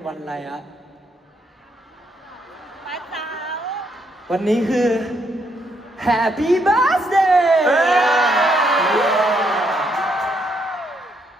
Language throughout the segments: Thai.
เป็นวันอะไรอะป้าเจ้าวันนี้คือ Happy Birthday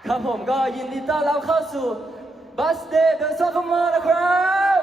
ครับผมก็ยินดีต้อนรับเข้าสู่ Birthday เดอะซอฟมอร์นะครับ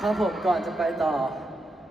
ครับผมก่อนจะไปต่อ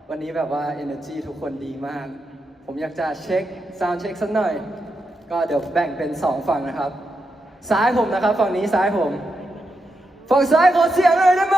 วันนี้แบบว่า Energy ทุกคนดีมาก ผมอยากจะเช็ค Sound เช็คสักหน่อย ก็เดี๋ยวแบ่งเป็น 2 ฝั่งนะครับ ซ้ายผมนะครับ ฝั่งนี้ซ้ายผม ฝั่งซ้ายขอเสียงหน่อยได้ไหม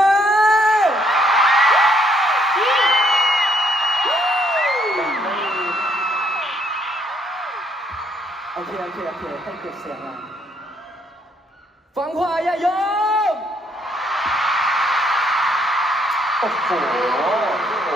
โอเคโอเคโอเคให้เก็บเสียงมาฝั่งขวาอย่ายอมโอ้โหโอ้โห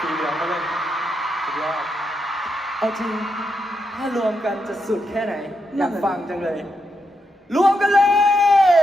สีเหลืองมาเลยสุดยอดเอาจริงถ้ารวมกันจะสุดแค่ไหนอยากฟังจังเลย รวมกันเลย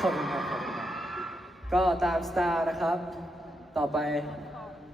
ขอบคุณครับขอบคุณครับก็ตามสไตล์นะครับ ต่อไป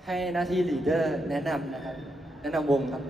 ให้หน้าที่ลีดเดอร์แนะนำนะครับ แนะนำวงครับ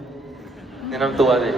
แนะนำตัวสิ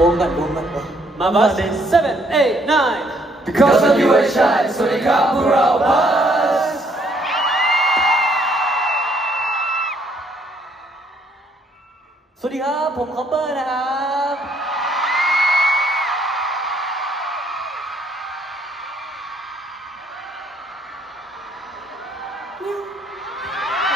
วงกันวงกันวง มาบัส seven eight nine Because of you I shine สวัสดีครับพวกเราบัส ผมคอปเปอร์นะครับ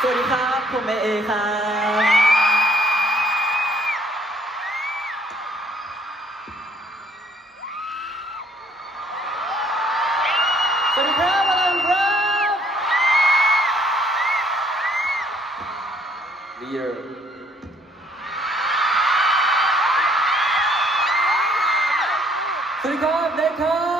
สวัสดีครับ ผมเอเอครับ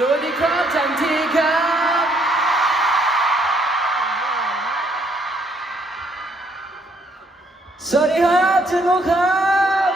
สวัสดีครับจันทีครับ สวัสดีครับจินุครับ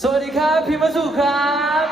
สวัสดีครับพี่มาสุครับ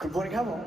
คุณพลครับผม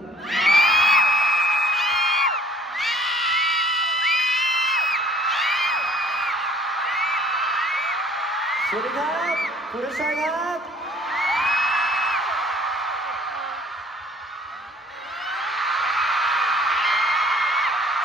สวัสดีครับคุณชัยครับ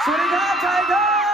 สวัสดีครับชัยครับ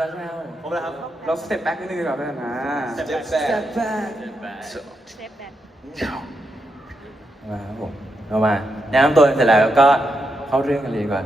แล้วใช่ไหมครับผมครบแล้วครับเราสเต็ปแบ็กนิดนึงดีกว่าเพื่อนนะ Step back Step back เซฟแบบมาครับผมเรามาแนะนำตัวกันเสร็จแล้วก็เข้าเรื่องกันเลยดีกว่า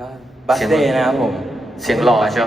ก็บัสเดย์นะครับผมเสียงหล่อเชียว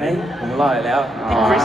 เฮ้ยผมหล่ออยู่แล้วอ๋อคริส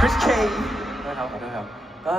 คริสเคขอโทษครับขอโทษครับก็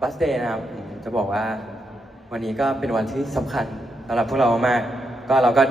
บัสเดย์นะครับผมจะบอกว่า วันนี้ก็เป็นวันที่สำคัญสำหรับพวกเรามาก ก็เราก็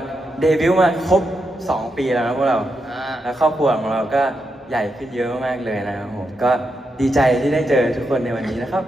เดบิวต์มาครบ 2 ปีแล้วนะพวกเรา อ่า แล้วครอบครัวของเราก็ใหญ่ขึ้นเยอะมากเลยนะครับผม ก็ดีใจที่ได้เจอทุกคนในวันนี้นะครับ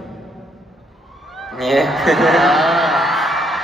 นี่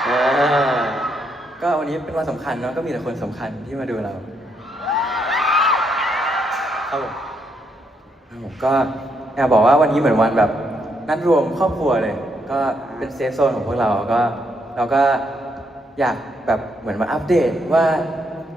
อ่าก็วันนี้เป็นวันสำคัญเนาะ ก็มีแต่คนสำคัญที่มาดูเรา ครับผมครับผมก็อยากบอกว่าวันนี้เหมือนวันแบบนัดรวมครอบครัวเลย ก็เป็นเซฟโซนของพวกเรา ก็เราก็อยากแบบเหมือนมาอัปเดตว่า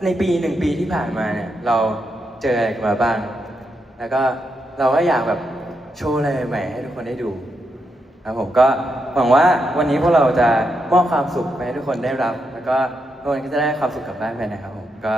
ในปีหนึ่งปีที่ผ่านมาเนี่ย เราเจออะไรกันมาบ้าง แล้วก็เราก็อยากแบบโชว์อะไรใหม่ๆให้ทุกคนได้ดูครับผมก็หวังว่าวันนี้พวกเราจะมอบความสุขไปให้ทุกคนได้รับ แล้วก็ทุกคนก็จะได้ความสุขกลับบ้านไปนะครับผมก็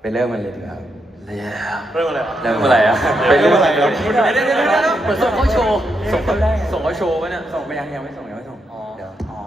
ไปเริ่มมันเลยดีกว่าครับเริ่มอะไรเริ่มเมื่อไหร่อะไปเรื่องอะไรเดี๋ยวเดี๋ยวเดี๋ยวเดี๋ยวเหมือนส่งเขาโชว์ส่งเขาได้ส่งเขาโชว์ปะเนี่ยส่งไปยังยังไม่ส่งยังไม่ส่งอ๋อเดี๋ยวอ๋อ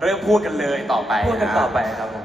เริ่มพูดกันเลยต่อไปพูดกันต่อไปครับผม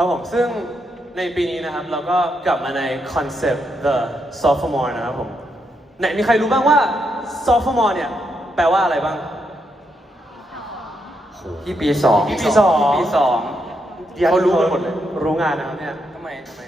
ครับผมซึ่งในปีนี้นะครับ เราก็กลับมาในคอนเซปต์ the sophomore นะครับผมไหนมีใครรู้บ้างว่า sophomore เนี่ย แปลว่าอะไรบ้าง ที่ปีสองที่ปีสองปีสองเขารู้กันหมดเลย รู้งานนะครับเนี่ยทำไมทำไม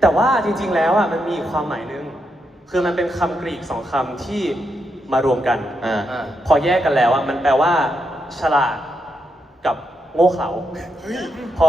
แต่ว่าจริงๆ แล้วอะมันมีอีกความหมายหนึง คือมันเป็นคำกรีกสองคำที่มารวมกัน อ่า พอแยกกันแล้วอะมันแปลว่า ฉลาดกับ โง่เขลาพอ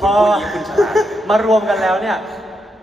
พอมารวมกันแล้วเนี่ย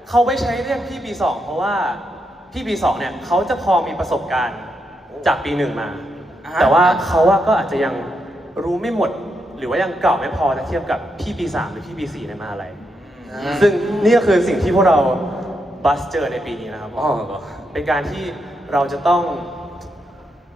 เขาไม่ใช้เรียกพี่ปีสองเพราะว่าพี่ปีสองเนี่ยเขาจะพอมีประสบการณ์จากปีหนึ่งมาอ่าฮะแต่ว่าเขาอะก็อาจจะยังรู้ไม่หมด หรือว่ายังเก่าไม่พอจะเทียบกับพี่ปีสามหรือพี่ปีสี่ในมหาลัยซึ่งนี่ก็คือสิ่งที่พวกเราบัสเจอในปีนี้นะครับอ๋อเหรอเป็นการที่เราจะต้อง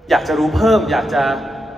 อยากจะรู้เพิ่มอยากจะ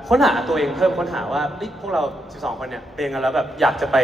ค้นหาตัวเองเพิ่มค้นหาว่าเฮ้ยพวกเรา 12 คนเนี่ยเป็นกันแล้วแบบอยากจะไป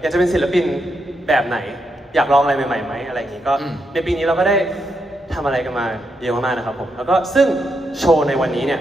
อยากจะเป็นศิลปินแบบไหน อยากลองอะไรใหม่ๆไหมอะไรอย่างนี้ก็อืม ในปีนี้เราก็ได้ทำอะไรกันมาเยอะมากๆนะครับผมแล้วก็ซึ่งโชว์ในวันนี้เนี่ย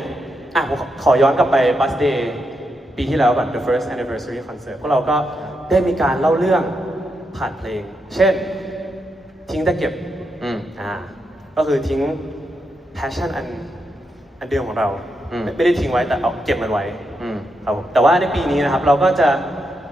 อะผมขอขอย้อนกลับไปบัสเดย์ปีที่แล้วแบบ the first anniversary concert พวกเราก็ได้มีการเล่าเรื่องผ่านเพลง เช่น ทิ้งตะเก็บ อืม อ่าก็คือทิ้ง passion อันอันเดิมของเรา อืมไม่ไม่ได้ทิ้งไว้แต่เอาเก็บมันไว้อืม ครับผมแต่ว่าในปีนี้นะครับ เราก็จะ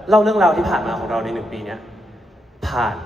เล่าเรื่องราวที่ผ่านมาของเราในหนึ่งปีเนี้ยผ่าน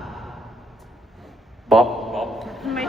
บ๊อบไม่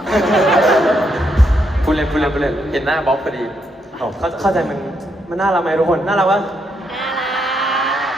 พูดเล่นพูดเล่นพูดเล่นเห็นหน้าบ๊อบพอดี เข้าเข้าใจมันมันน่ารักไหมทุกคนน่ารักวะน่ารัก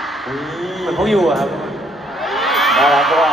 เหมือนพวกยูอะครับน่ารักว่า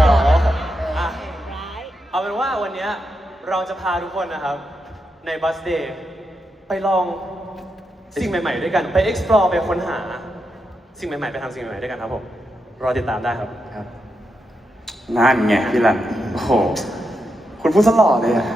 อ๋ออะ ร้าย เอาเป็นว่าวันเนี้ยเราจะพาทุกคนนะครับ ในบัสเดย์ ไปลองสิ่งใหม่ ๆ ด้วยกัน ไป explore ไปค้นหา สิ่งใหม่ ๆ ไปทำสิ่งใหม่ ๆ ด้วยกันครับผม รอติดตามได้ครับ ครับนั่นไงพี่ลันโอ้โห คุณพูดสลอดเลยอะ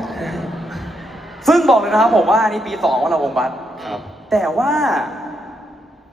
ซึ่งบอกเลยนะครับผมว่านี่ปีสองว่าเราวงบัสครับ แต่ว่า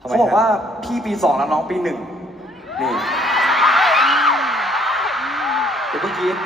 ทำไมเขาบอกครับว่าพี่ปีสองแล้วน้องปีหนึ่งนี่เดี๋ยวเพิ่งกรีด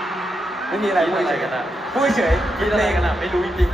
ไม่มีอะไรพูดเฉยกันอะๆพูดเฉยๆ คิดอะไรกันอะไม่รู้จริง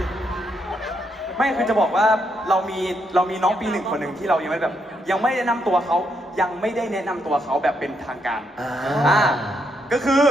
ไม่คือจะบอกว่าเรามีเรามีน้องปีหนึ่งคนหนึ่งที่เรายังไม่แบบ ยังไม่ได้แนะนำตัวเขายังไม่ได้แนะนำตัวเขาแบบเป็นทางการอ่า อ่าก็คือ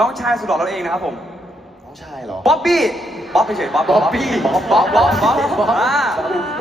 น้องชายสุดหล่อเราเองนะครับผมน้องชายเหรอ บ๊อบบี้บ๊อบไปเฉยบ๊อบบ๊อบบี้บ๊อบบ๊อบบ๊อบบ๊อบบ๊อบ อ่า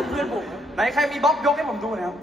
เพื่อนผมไหนใครมีบ๊อบยกให้ผมดูหนะครับ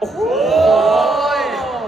โอ้โห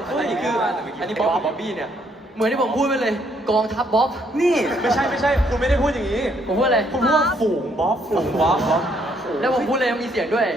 อันนี้คืออันนี้บ๊อบหรือบ๊อบบี้เนี่ย เหมือนที่ผมพูดไปเลย กองทัพบ๊อบนี่ ไม่ใช่ไม่ใช่ คุณไม่ได้พูดอย่างนี้ ผมพูดอะไร คุณพูดว่าฝูงบ๊อบฝูงบ๊อบ แล้วผมพูดเลยมีเสียงด้วย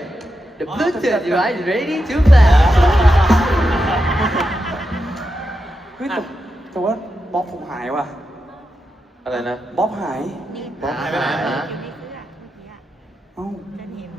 The Bluetooth device is ready to pair เฮ้ยแต่แต่ว่าบ๊อบผมหายว่ะ อะไรนะ บ๊อบหายนี่บ๊อบหายไปไหนอยู่ในฮะเสื้อเมื่อกี้อะเอ้าฉันเห็น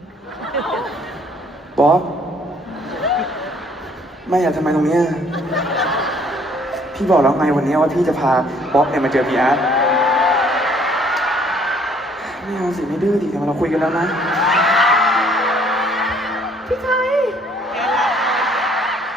บ๊อบไม่อะทำไมตรงเนี้ยพี่บอกแล้วไงวันเนี้ยว่าพี่จะพาบ๊อบเนี่ยมาเจอพี่อาร์ตไม่เอาสิไม่ ดื้อดิแต่เราคุยกันแล้วนะ พี่ชัย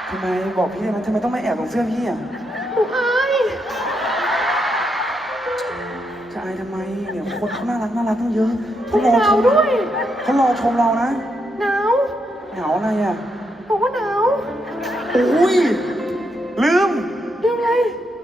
ทำไมบอกพี่ได้ไหมทำไมต้องมาแอบตรงเสื้อพี่อะหนูอายจะอายทำไมเนี่ยคนเขาน่ารักน่ารักตั้งเยอะเขารอชมด้วยเขารอชมเรานะหนาวหนาวอะไรอะบอกว่าหนาวโอ้ยลืมเรื่องอะไร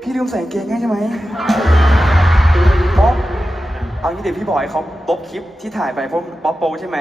พี่ลืมใส่กางเกงให้ใช่ไหมบ๊อบ เอางี้เดี๋ยวพี่บอกให้เขาบ๊อบคลิปที่ถ่ายไปเพราะบ๊อบโปใช่ไหม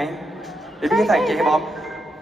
เดี๋ยวพี่จะใส่กางเกงให้บ๊อบ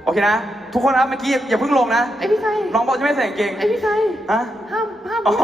โอเคนะ ทุกคนนะครับเมื่อกี้อย่าเพิ่งลงนะไอพี่ชัยน้องบ๊อบจะไม่ใส่กางเกงไอพี่ชัยฮะห้ามห้ามอ๋อ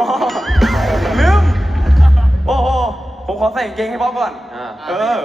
ลืมโอ้โหผมขอใส่กางเกงให้บ๊อบก่อนอ่าเออ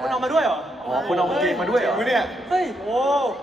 คุณเอามาด้วยเหรออ๋อคุณเอากางเกงมาด้วยเหรอเนี่ยเฮ้ยโอ้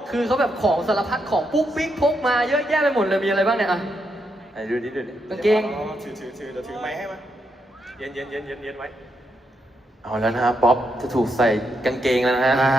คือเขาแบบของสารพัดของปุ๊กปิ๊กพกมาเยอะแยะไปหมดเลยมีอะไรบ้างเนี่ยอะไหนดูดิดูดิกางเกงถือถือถือเดี๋ยวถือไม้ให้มาเย็นเย็นเย็นเย็นเย็นไว้ เอาแล้วนะครับบ๊อบจะถูกใส่กางเกงแล้วนะฮะ อ่า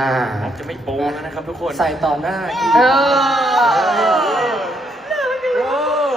บ๊อบจะไม่โป้แล้วนะครับทุกคนใส่ต่อหน้าเออ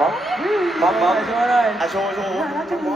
บ๊อบบ๊อบบ๊อบช่วยเลยอะโชว์โชว์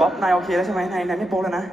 บ๊อบนายโอเคแล้วใช่ไหมนายนายไม่โป๊แล้วนะ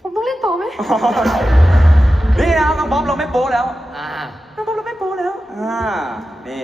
ผมต้องเล่นต่อไหมนี่นะครับน้องบ๊อบเราไม่โป๊แล้วอ่าน้องบ๊อบเราไม่โป๊แล้ว อ่า นี่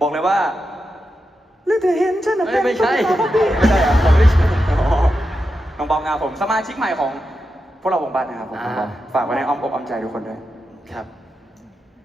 บอกเลยว่าหรือเธอเห็นฉันนะเอ้ยไม่ใช่เป็นตุ๊กตาบ๊อบบี้ ไม่ได้เหรอผมไม่ใช่ อ๋อน้องบ๊อบงานผมสมาชิกใหม่ของ พวกเราวงบ้านนะครับผมน้องบ๊อบฝากไว้ในอ้อมอกอ้อมใจทุกคนด้วย ครับ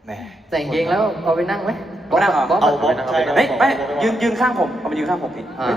แหม ใส่กางเกงแล้วเอาไปนั่งไหมมานั่งเหรอบ๊อบเอาบ๊อบใช่เฮ้ยไม่ยืนยืนข้างผมเอามายืนข้างผมพี่อ่า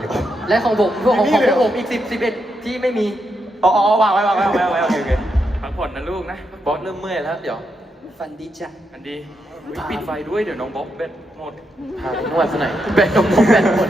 และของผมพวกของของพวกผมอีกสิบสิบเอ็ดที่ไม่มีอ๋ออ๋อวางไว้วางไว้วางไว้วางไว้โอเคโอเคพักผ่อนนะลูกนะบอสเริ่มเมื่อยแล้วเดี๋ยว ฟันดีจ้ะอันดีอุ๊ยปิดไฟด้วยเดี๋ยวน้องบ๊อบเบ็ดหมด พาไปนวดซะหน่อยแบนนมแบนหมด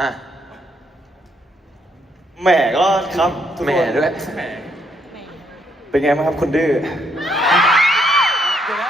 อะ แหมก็ครับทุกแหม่คนด้วยเป็นไงบ้างครับคุณดื้อกำ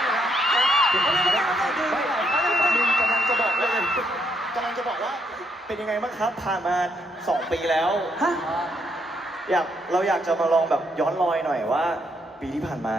ลังจะบอกว่ากำลังจะบอกว่า เป็นยังไงบ้างครับ ผ่านมาสองปีแล้ว ฮะ อยากเราอยากจะมาลองแบบย้อนรอยหน่อยว่า ปีที่ผ่านมา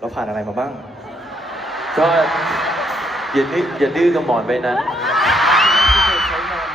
เราผ่านอะไรมาบ้าง ก็อย่าดื้ออย่าดื้อกับหมอนไปนั้น ที่เคยใช้นอน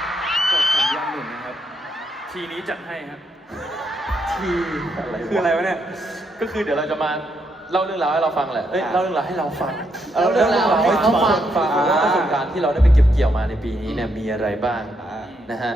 กอดสัญญาณหนึ่งนะครับ ทีนี้จัดให้ครับคืออะไรวะเนี่ย ก็คือเดี๋ยวเราจะมาเล่าเรื่องราวให้เราฟังแหละ เอ้ยอะเล่าเรื่องราวให้เราฟังเล่าเรื่องราวให้เขาฟังฟังว่าประสบการณ์ที่เราได้ไปเก็บเกี่ยวมาในปีนี้เนี่ยมีอะไรบ้างอ่านะฮะ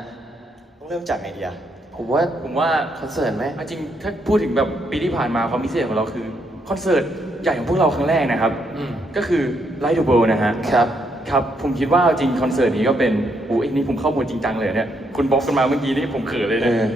ต้องเริ่มจากไงดีอะผมว่าผมว่า คอนเสิร์ตไหมเอาจริงถ้าพูดถึงแบบปีที่ผ่านมาความพิเศษของเราคือ คอนเสิร์ตใหญ่ของพวกเราครั้งแรกนะครับ อืม ก็คือ Light the World นะฮะ ครับ ครับผมคิดว่าเอาจริงคอนเสิร์ตนี้ก็เป็นอู้อันนี้ผมเข้าโหมดจริงจังเลยเนี่ยคุณบล็อกกันมาเมื่อกี้นี่ผมเขินเลยเอเนี่ย อ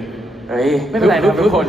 เฮ้ยไม่เป็นไรนะครับทุกคน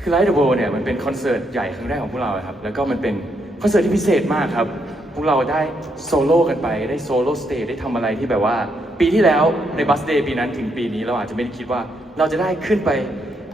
คือ Light the World เนี่ยมันเป็นคอนเสิร์ตใหญ่ครั้งแรกของพวกเราครับ แล้วก็มันเป็นคอนเสิร์ตที่พิเศษมากครับ พวกเราได้โซโล่กันไป ได้โซโล่สเตจได้ทำอะไรที่แบบว่า ปีที่แล้วในบัสเดย์ปีนั้นถึงปีนี้เราอาจจะไม่ได้คิดว่า เราจะได้ขึ้นไป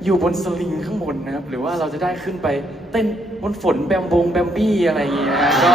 อยู่บนสลิงข้างบนนะครับ หรือว่าเราจะได้ขึ้นไปเต้นบนฝนแบมบงแบมบี้อะไรอย่างเงี้ยนะก็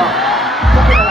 ก็เป็นอะไร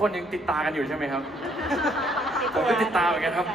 คนยังติดตามกันอยู่ใช่ไหมครับ ผมก็ติดตามเหมือนกันครับ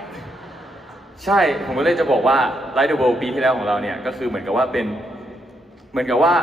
ใช่ผมก็เลยจะบอกว่า Light the World ปีที่แล้วของเราเนี่ย ก็คือเหมือนกับว่าเป็น เหมือนกับว่า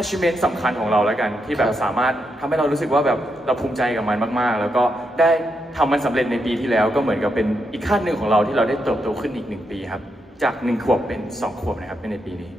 achievement สำคัญของเราแล้วกัน ที่แบบครับสามารถทำให้เรารู้สึกว่าแบบเราภูมิใจกับมันมาก ๆ แล้วก็ได้ทำมันสำเร็จในปีที่แล้ว ก็เหมือนกับเป็นอีกขั้นหนึ่งของเราที่เราได้เติบโตขึ้นอีกหนึ่งปีครับ จากหนึ่งขวบเป็นสองขวบนะครับในปีนี้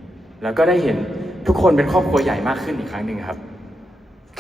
แล้วก็ได้เห็นทุกคนเป็นครอบครัวใหญ่มากขึ้นอีกครั้งหนึ่งครับ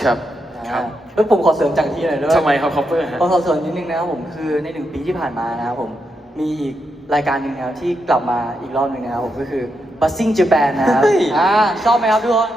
ครับ ครับเฮ้ยผมขอเสริมจากที่หน่อยด้วยทำไมครับคอปเปอร์ฮะขอเสริมนิดนึงนะครับผมคือในหนึ่งปีที่ผ่านมานะครับผมมีอีกรายการหนึ่งนะครับที่กลับมาอีกรอบหนึ่งนะครับผมก็คือ Buzzing Japan นะครับเฮ้ย อ่าชอบไหมครับทุกคน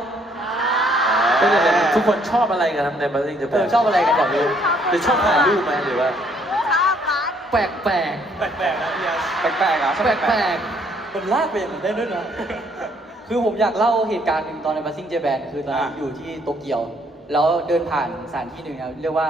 เป็นยังไงทุกคนชอบอะไรกันครับในบัสซิ่งจะเออชอบอะไรกันแบบนี้หรือชอบถ่ายรูปไหมหรือว่าแปลกแปลกแปลกๆนะพี่ยาแปลกๆอะแปลกแปลกๆมันลากไปอย่างนั้นได้ด้วยนะ คือผมอยากเล่าเหตุการณ์หนึ่งตอนใน Buzzing Japan คือตอนนั้นอยู่ที่โตเกียว แล้วเดินผ่านสถานที่หนึ่งนะครับเรียกว่า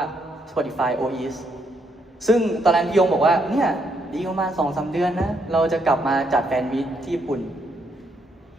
Spotify OIS ซึ่งตอนนั้นพี่ยงบอกว่าเนี่ยดีประมาณสองสาเดือนนะ เราจะกลับมาจัดแฟนมิตที่ญี่ปุ่น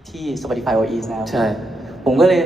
ที่ Spotify OIS นะครับ ใช่ ผมก็เลย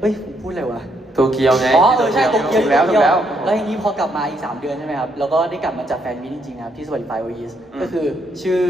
เฮ้ยผมพูดอะไรวะโตเกียวไงอ๋อเออใช่โตเกียวถูกแล้วถูกแล้ว แล้วทีนี้พอกลับมาอีก 3 เดือนใช่ไหมครับ แล้วก็ได้กลับมาจัดแฟนมิตจริงๆนะครับที่ Spotify OIS ก็คือชื่อ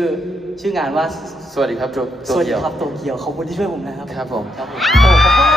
ชื่องานว่าสวัสดีครับโตโตสวัสเกีดียว ครับโตเกียวขอบคุณที่ช่วยผมนะครับ ครับผม ครับผมโอ้ขอบคุณ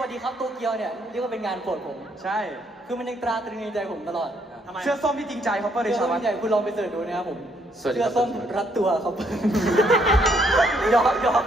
วัสดีครับโตเกียวเนี่ยเรียกว่าเป็นงานโปรดผม ใช่ คือมันยังตราตรึงในใจผมตลอดเสื้อส้มที่จริงใจเขาเปิดเสื้ในอชาส้มวัตใหญ่คุณลองไปเสิร์ชดูนะครับผมสวัสดีเสื้คอรับส้มรัดตัวครับ ยอกยอก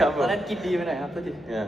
ครับผตอมนนั้นกินดีไปหน่อยครับพอดีเออ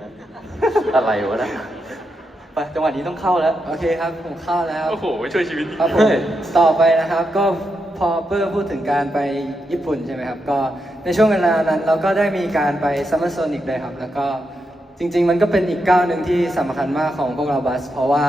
อะไรวะนะ ไปจังหวะนี้ต้องเข้าแล้ว โอเคครับ ผมเข้าแล้ว โอ้โห ช่วยชีวิตจริง ครับผเฮ้มย ต่อไปนะครับก็พอเปอร์พูดถึงการไปญี่ปุ่นใช่ไหมครับ ก็ในช่วงเวลานั้นเราก็ได้มีการไปซัมเมอร์โซนิกเลยครับ แล้วก็ จริง ๆ มันก็เป็นอีกก้าวหนึ่งที่สำคัญมากของพวกเราบัส เพราะว่า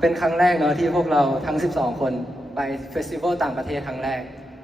เป็นครั้งแรกเนาะที่พวกเราทั้ง 12 คนไปเฟสติวัลต่างประเทศครั้งแรก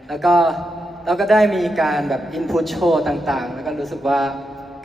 แล้วก็เราก็ได้มีการแบบอินพุตโชว์ต่างๆ แล้วก็รู้สึกว่า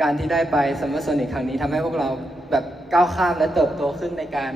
การที่ได้ไปซัมเมอร์โซนิกครั้งนี้ทำให้พวกเราแบบก้าวข้ามและเติบโตขึ้นในการ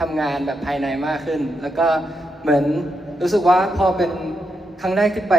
ทำงานแบบภายในมากขึ้น แล้วก็เหมือนรู้สึกว่าพอเป็นครั้งแรกที่ไป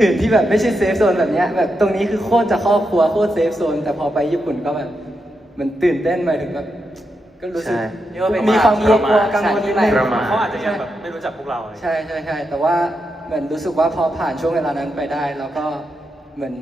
อื่นที่แบบไม่ใช่เซฟโซนแบบเนี้ยแบบตรงนี้คือโคตรจะครอบครัวโคตรเซฟโซนแต่พอไปญี่ปุ่นก็แบบเหมือนตื่นเต้นหมายถึงแบบก็รู้สึกใช่ เรียกว่าเป็นมีความกลัวกลัวกังวลนิดนึง ประมาท เขาอาจจะยังแบบไม่รู้จักพวกเราเลยใช่ใช่ใช่แต่ว่าเหมือนรู้สึกว่าพอผ่านช่วงเวลานั้นไปได้ แล้วก็เหมือน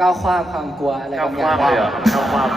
ก้าวข้ามความกลัวอะไรก้าวบางอข้าย่ามงเลยเหรอก้าวข้าม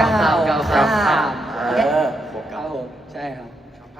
ก้าวข้ามก้าวข้าม เออครับผมใช่ครับ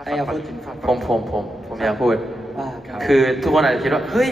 ใครอยากพูดถึงผมผมผมผมอยากพูด ว่าครับคือทุกคนอาจจะคิดว่า เฮ้ย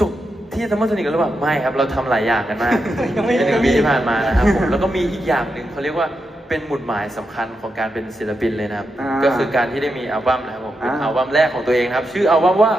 จบ ที่ซัมเมอร์โซนิกกันหรือเปล่าไม่ครับ เราทำหลายอย่างกันมากยังไม่ ในหนึ่งยังไม่ปีที่ผ่านมานะครับผมแล้วก็มีอีกอย่างหนึ่งเขาเรียกว่าเป็นหมุดหมายสำคัญของการเป็นศิลปินเลยนะครับ อ่าก็คือการที่ได้มีอัลบั้มนะครับผมเป็นอ่า อัลบั้มแรกของตัวเองนะครับ ชื่ออัลบั้มว่า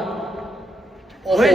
เฮ้ย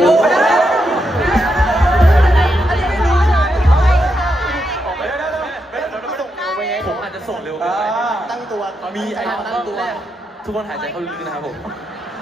ผมอาจจะส่งเร็วเกินไปตั้งตัวมีอัลบั้มแรกทุกคนหายใจเข้าลึกๆนะครับผม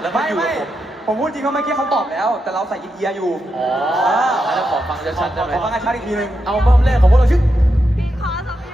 แล้วก็ไม่อยู่ไม่กับผม ผมพูดจริงว่าเมื่อกี้เขาตอบแล้ว แต่เราใส่อินเอียร์อยู่อ๋อแล้วขอฟังชัดๆได้ไหมขอฟังกันชัดอีกทีหนึงอัลบั้มแรกของพวกเราชื่อพี่ขอสองพี่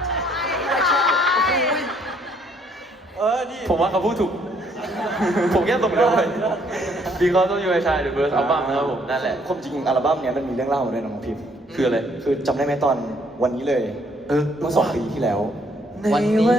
เออนี่ผมว่าเขาพูดถูก ผมแค่ส่งเร็วไปบีคอต้องยูไอชายหรือเบิร์สอัลบั้มนะครับผมนั่นแหละความจริงอัลบั้มเนี้ยมันมีเรื่องเล่าด้วยนะน้องพิมพ์คืออะไรคือจำได้ไหมตอนวันนี้เลย เออเมื่อสองปีที่แล้ววันนี้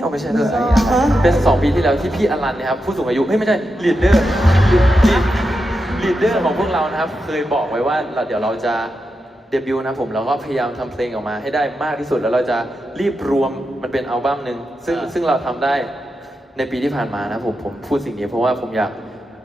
เอาไม่ใช่เลยเป็นสองปีที่แล้วที่พี่อลันเนะครับผู้สูงอายุเฮ้ยไม่ใช่ลีดเดอร์ ลีดเดอร์ของพวกเรานะครับ เคยบอกไว้ว่าเราเดี๋ยวเราจะเดบิวต์นะครับผมเราก็พยายามทำเพลงออกมาให้ได้มากที่สุดแล้วเราจะรีบรวมมันเป็นอัลบั้มหนึ่งซึ่งซึ่งเราทำได้ในปีที่ผ่านมานะครับผมผมพูดสิ่งนี้เพราะว่าผมอยาก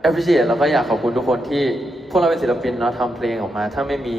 appreciate แล้วก็อยากขอบคุณทุกคนที่พวกเราเป็นศิลปินเนาะทำเพลงออกมา ถ้าไม่มี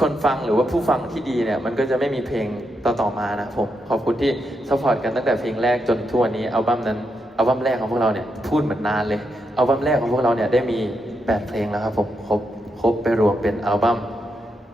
คนฟังหรือว่าผู้ฟังที่ดีเนี่ยมันก็จะไม่มีเพลงต่อๆมานะครับผมขอบคุณที่ซัพพอร์ตกันตั้งแต่เพลงแรกจนทุกวันนี้อัลบั้มนั้น อัลบั้มแรกของพวกเราเนี่ยพูดเหมือนนานเลยอัลบั้มแรกของพวกเราเนี่ยได้มี 8 เพลงแล้วครับผมครบครบไปรวมเป็นอัลบั้ม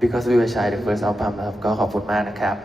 because we were shy the first album นะครับก็ขอบคุณมากนะครับ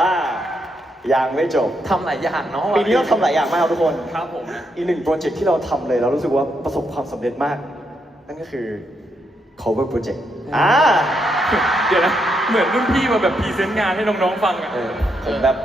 อ่ายังไม่จบ ทำหลายอย่างเนาะปีนี้เราทำหลายอย่างมากครับทุกคน ครับผม อีกหนึ่งโปรเจกต์ที่เราทำเลยเรารู้สึกว่าประสบความสำเร็จมาก นั่นก็คือ cover project อ่า เดี๋ยวนะ เหมือนรุ่นพี่มาแบบพรีเซนต์งานให้น้องๆฟังอะ เออผมแบบ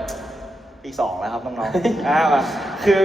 ปีสองแล้วครับน้องๆ อ่ามาคือ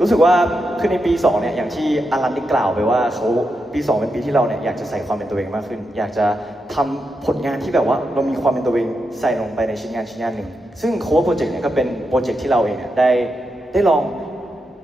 รู้สึกว่าคือในปีสองเนี่ยอย่างที่อารันได้กล่าวไปว่าเขาปีสองเป็นปีที่เราเนี่ยอยากจะใส่ความเป็นตัวเองมากขึ้น อยากจะทำผลงานที่แบบว่าเรามีความเป็นตัวเองใส่ลงไปในชิ้นงานชิ้นงานหนึ่ง ซึ่ง cover project เนี่ยก็เป็นโปรเจกต์ที่เราเองเนี่ยได้ได้ลอง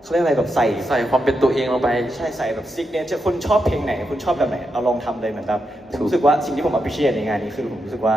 เขาเรียกอะไรแบบใส่ใส่ความเป็นตัวเองลงไป ใช่ใส่แบบซิกเนเจอร์คุณชอบเพลงไหน คุณชอบแบบไหนเอาลองทำเลยเหมือนแบบผมรู้สึกว่าสิ่งที่ผม appreciate ในงานนี้คือผมรู้สึกว่า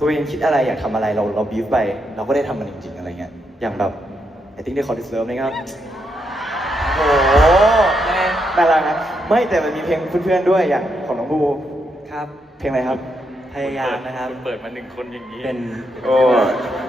ตัวเองคิดอะไรอยากทำอะไรเราเราบีฟไป เราก็ได้ทำมันจริงๆอะไรเงี้ย อย่างแบบ I think they call this love นะครับ โอ้โหน่ารักนะไม่แต่มันมีเพลงเพื่อนๆด้วยอย่างของน้องบูครับ เพลงอะไรครับ พยายามนะครับคุณเปิดมาหนึ่งคนอย่างนี้ เป็นโอ้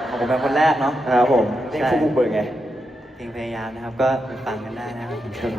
ของผมเป็นคนแรกเนาะครับผมเพลงผู้บุกเบิกไง เพลงพยายามนะครับ ก็ไปฟังกันได้นะครับ YouTube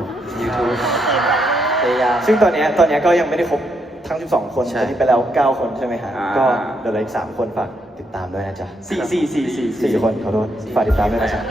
พยายาม ซึ่งตอนเนี้ยตอนเนี้ยก็ยังไม่ได้ครบทั้ง 12 คนใช่ตอนนี้ไปแล้ว 9 คนใช่ไหมฮะอ่า ก็เดี๋ยวเหลืออีก 3 คนฝาก ติดตามด้วยนะจ๊ะสี่สี่สี่สี่สี่คนขอโทษฝากติดตามด้วยนะจ๊ะ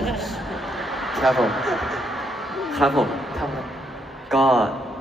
ครับผม ครับผมทำอะไรก็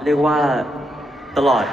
เรียกว่าตลอด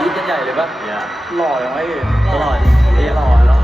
คิดกันใหญ่เลยปะหล่อยังไงตลอดเอ้ยหล่อแล้ว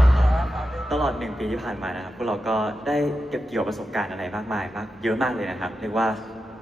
ตลอดหนึ่งปีที่ผ่านมานะครับพวกเราก็ได้เก็บเกี่ยวประสบการณ์อะไรมากมายมากเยอะมากเลยนะครับเรียกว่า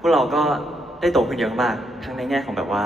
พวกเราก็ได้โตขึ้นเยอะมาก ทั้งในแง่ของแบบว่า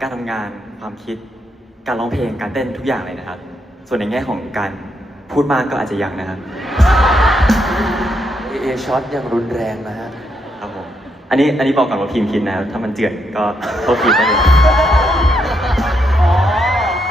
การทำงานความคิด การร้องเพลงการเต้นทุกอย่างเลยนะครับ ส่วนในแง่ของการพูดมากก็อาจจะยังนะครับเอเอช็อตอย่างรุนแรงนะฮะครับผมอันนี้อันนี้บอกก่อนว่าพิมพ์คิดนะครับถ้ามันเจือนก็โทษพิมพ์ได้เลย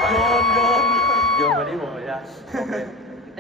โยนโยนโยนมาที่ผมเลยจ้ะโอเค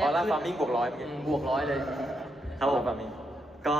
ออร่าฟาร์มิงบวกร้อยเมื่อกี้บวกร้อยเลยครับผมฟาร์มิงก็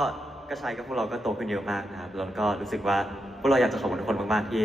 กระชายกับพวกเราก็โตขึ้นเยอะมากนะครับแล้วก็รู้สึกว่าพวกเราอยากจะขอบคุณทุกคนมากๆที่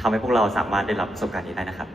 ทำให้พวกเราสามารถได้รับประสบการณ์นี้ได้นะครับ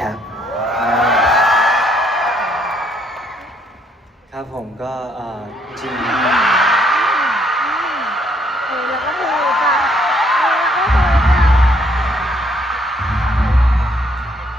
ครับ ครับผมก็เอ่อจริงแล้วก็ถูกจ้ะเออแล้วก็ถูกจ้ะ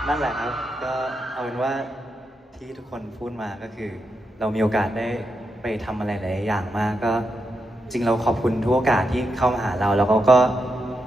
นั่นแหละครับ ก็เอาเป็นว่าที่ทุกคนพูดมาก็คือ เรามีโอกาสได้ไปทำอะไรหลายๆอย่างมากก็ จริงเราขอบคุณทุกโอกาสที่เข้ามาหาเราแล้วเขาก็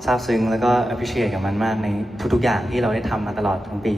ซาบซึ้งแล้วก็ appreciate กับมันมากในทุกๆ อย่างที่เราได้ทำมาตลอดทั้งปี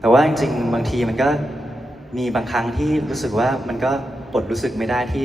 แต่ว่าจริงๆ บางทีมันก็มีบางครั้งที่รู้สึกว่ามันก็อดรู้สึกไม่ได้ที่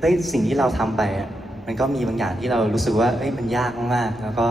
เฮ้ยสิ่งที่เราทำไปอะมันก็มีบางอย่างที่เรารู้สึกว่าเอ้ยมันยากมากๆแล้วก็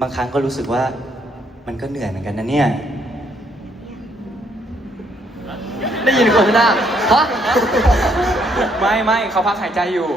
บางครั้งก็รู้สึกว่ามันก็เหนื่อยเหมือนกันนะเนี่ย ได้ยินคนข้างหน้าฮะ ไม่ไม่เขาพักหายใจอยู่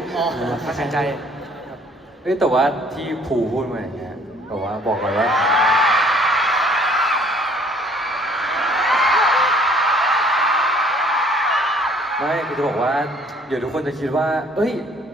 พักหายใจ เฮ้ยแต่ว่าที่ภูพูดมาอย่างเงี้ยแบบว่าบอกเลยว่า ไม่คือจะบอกว่า เดี๋ยวทุกคนจะคิดว่า เอ้ย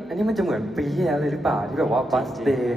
อันนี้มันจะเหมือนปีที่แล้วเลยหรือเปล่าที่แบบว่าบัสเดย์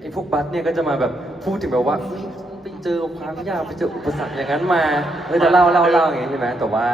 ไอ้พวกบัสเนี่ยก็จะมาแบบพูดถึงแบบว่าเฮ้ยไปเจอความยากไปเจออุปสรรคอย่างนั้นมาเออจะเล่าเล่าเล่าอย่างงี้ใช่ไหมแต่ว่า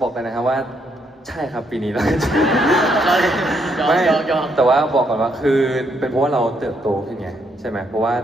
บอกเลยนะครับว่า ใช่ครับปีนี้เรา ไม่แต่ว่าบอกก่อนว่าคือเป็นเพราะว่าเราเติบโตขึ้นไงใช่ไหมเพราะว่า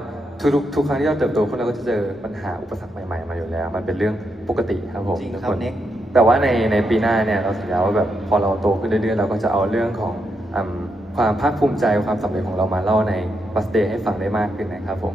ทุกๆทุกครั้งที่เราเติบโตขึ้นเราก็จะเจอปัญหาอุปสรรคใหม่ๆมาอยู่แล้ว มันเป็นเรื่องปกติครับผมจริงทุกครับคน เน็ก แต่ว่าในในปีหน้าเนี่ยเราสัญญาว่าแบบพอเราโตขึ้นเรื่อยๆเราก็จะเอาเรื่องของอืมความภาคภูมิใจความสำเร็จของเรามาเล่าในบัสเดย์ให้ฟังได้มากขึ้นนะครับผม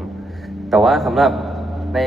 แต่ว่าสำหรับใน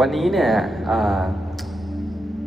วันนี้เนี่ยอ่า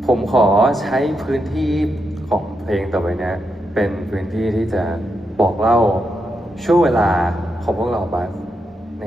ผมขอใช้พื้นที่ของ เพลงต่อไปเนี้ยเป็นพื้นที่ที่จะบอกเล่าช่วงเวลาของพวกเราบัสใน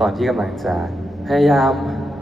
ตอนที่กำลังจะพยายาม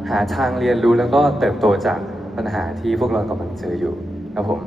หาทางเรียนรู้แล้วก็เติบโตจากปัญหาที่พวกเรากำลังเจออยู่ครับผม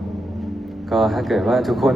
ก็ถ้าเกิดว่าทุกคน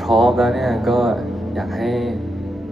พร้อมแล้วเนี่ยก็อยากให้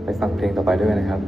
ไปฟังเพลงต่อไปด้วยนะครับ